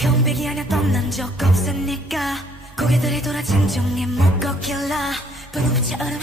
병백이 하나 떠난 적 없으니까 고개 들이 돌아 진정에 못 꺾일라. 번호 붙여 얼음